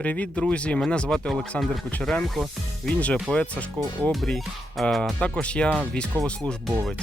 Привіт, друзі! Мене звати Олександр Кучеренко. Він же поет Сашко Обрій. Е, Також я військовослужбовець.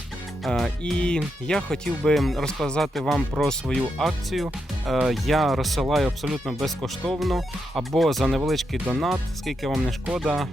Е, І я хотів би розказати вам про свою акцію. Е, Я розсилаю абсолютно безкоштовно або за невеличкий донат, скільки вам не шкода,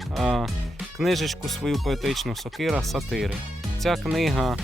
книжечку свою поетичну Сокира Сатири. Ця книга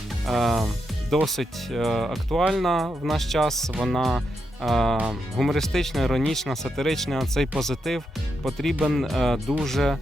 досить е, актуальна в наш час. Вона е, гумористична, іронічна, сатирична. Цей позитив потрібен е, дуже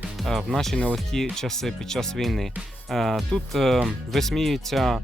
в наші нелегкі часи під час війни. Тут висміюється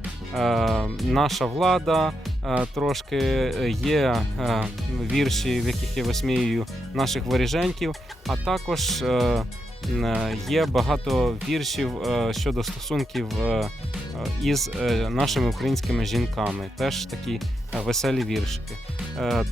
наша влада. Е, Трошки Е, є е, вірші, в яких я висміюю наших воріженьків, а також є багато віршів щодо стосунків із нашими українськими жінками. Теж такі веселі віршики.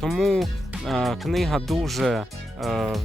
Тому книга дуже,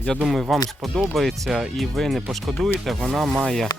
я думаю, вам сподобається і ви не пошкодуєте. Вона має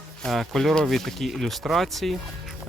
кольорові такі ілюстрації.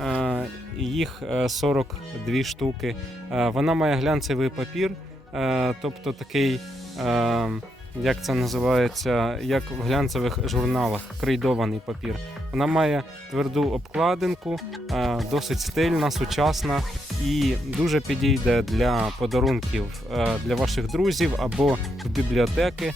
Е, Їх е, 42 штуки. Е, Вона має глянцевий папір, е, тобто такий, е, як це називається, як в глянцевих журналах, крейдований папір. Вона має тверду обкладинку, е, досить стильна, сучасна і дуже підійде для подарунків е, для ваших друзів або в бібліотеки е,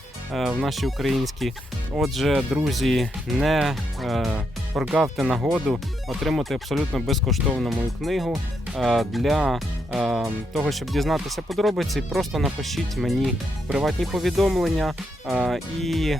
в нашій українській. Отже, друзі, не е, прогавте нагоду отримати абсолютно безкоштовну мою книгу. Е, Для е, того, щоб дізнатися подробиці, просто напишіть мені приватні повідомлення е, і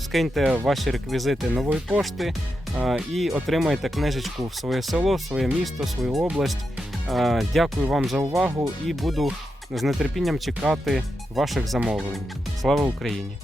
скиньте ваші реквізити нової пошти і отримайте книжечку в своє село, в своє місто, в свою область. Дякую вам за увагу і буду з нетерпінням чекати ваших замовлень. Слава Україні!